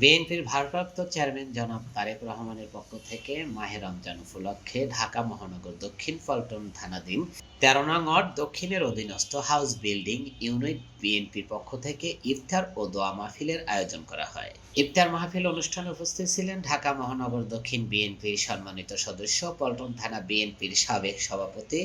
বিএনপির ভারপ্রাপ্ত চেয়ারম্যান জনাব তারেক রহমানের পক্ষ থেকে মাহে রমজান উপলক্ষে ঢাকা মহানগর দক্ষিণ পল্টন থানাধীন তেরো নং দক্ষিণের অধীনস্থ হাউস বিল্ডিং ইউনিট বিএনপির পক্ষ থেকে ইফতার ও দোয়া মাহফিলের আয়োজন করা হয়। ইফতার মাহফিল অনুষ্ঠানে উপস্থিত ছিলেন ঢাকা মহানগর দক্ষিণ বিএনপির সম্মানিত সদস্য, পল্টন থানা বিএনপির সাবেক সভাপতি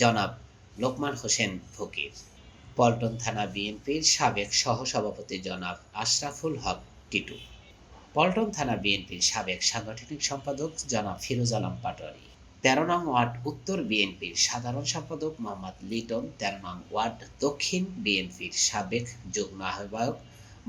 জনাব লোকমান হোসেন ফকির, পল্টন থানা বিএনপির সাবেক সহসভাপতি জনাব আশরাফুল হক টিটু। পল্টন থানা বিএনপির সাবেক সাংগঠনিক সম্পাদক জনাব ফিরোজ আলম পাটোয়ারি। তেরো নং ওয়ার্ড, উত্তর বিএনপির সাধারণ সম্পাদক মোহাম্মদ লিটন, তেরো নং ওয়ার্ড, দক্ষিণ বিএনপির সাবেক যুগ্ম আহ্বায়ক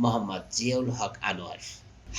Mohammad Ziaul Haque Anwar.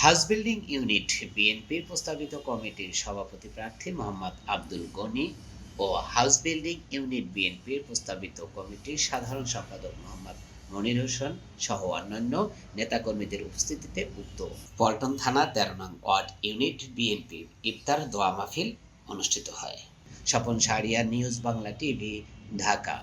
House building unit বিএনপির প্রস্তাবিত কমিটির সভাপতি প্রার্থী মোহাম্মদ আব্দুল গনি ও হাউস বিল্ডিং ইউনিট বিএনপির প্রস্তাবিত কমিটির সাধারণ সম্পাদক মোহাম্মদ মনির হোসেন সহ অন্যান্য নেতাকর্মীদের উপস্থিতিতে উক্ত পল্টন থানা তেরো নং ওয়ার্ড ইউনিট বিএনপি ইফতার দোয়া মাহফিল অনুষ্ঠিত হয় স্বপন সারিয়া নিউজ বাংলা টিভি ঢাকা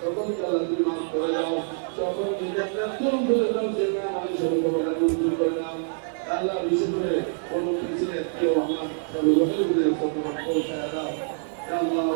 সকল জলাদি মাফ করে দাও সকল নিজের তুম করে দাও সেখানে আমি সকল করে দাও আল্লাহ বিশেষ করে কোন প্রেসিডেন্ট কেউ আমার সর্বশেষ পৌঁছায় দাও। আল্লাহ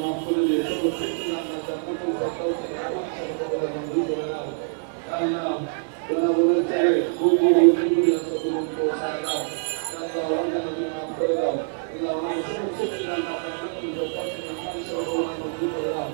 মাফ করে দিয়ে সমস্ত আল্লাহ সপ্তাহ থেকে আমার সর্বদা বন্ধু করে দাও। আল্লাহ ওরা বলে চাই খুব বন্ধু সকল পৌঁছায় দাও। আল্লাহ, আমাকে মাফ করে দাও। আল্লাহ আমার সমস্ত আল্লাহ সপ্তাহ থেকে আমার সর্বদা বন্ধু করে দাও।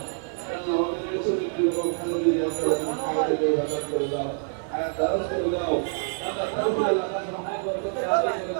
আল্লাহ আমাদের শরীর এবং খালো দিয়ে আপনারা খাওয়াতে ব্যবহার করে দাও। আল্লাহ আল্লাহ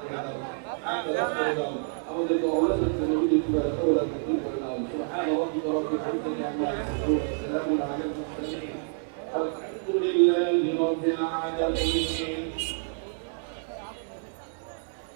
করে দাও করে